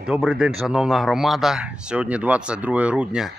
Добрий день, шановна громада. Сьогодні 22 грудня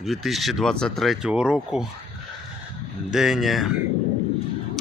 2023 року. День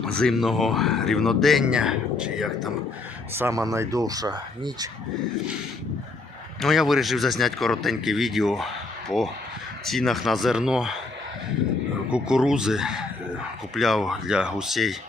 зимного рівнодення, чи як там сама найдовша ніч. Ну, я вирішив засняти коротеньке відео по цінах на зерно кукурузи. Е, Купляв для гусей.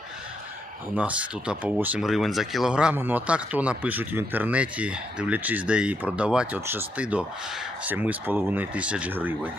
У нас тут по 8 гривень за кілограм. Ну а так то напишуть в інтернеті, дивлячись, де її продавати, від 6 до 7,5 тисяч гривень.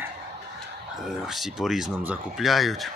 Е, Всі по-різному закупляють.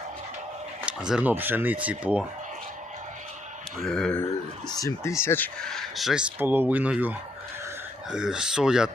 Зерно пшениці по е, 7 тисяч, 6,5. Е, Соя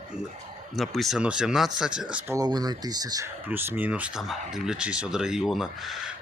написано 17,5 тисяч, плюс-мінус там, дивлячись від регіону.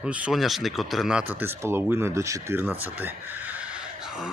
Ну, і соняшник від 13,5 до 14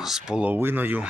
з половиною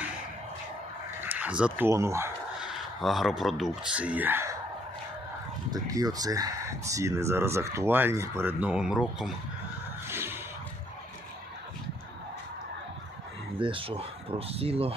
за тонну агропродукції. Такі оце ціни зараз актуальні перед Новим роком. Дещо просіло.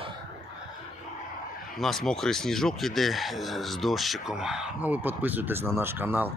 У нас мокрий сніжок іде е, з дощиком. Ну, ви підписуйтесь на наш канал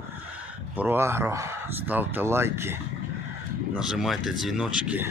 про агро, ставте лайки, нажимайте дзвіночки.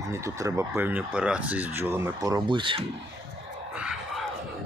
Мені тут треба певні операції з бджолами поробити.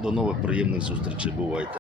До нових приємних зустрічей. Бувайте.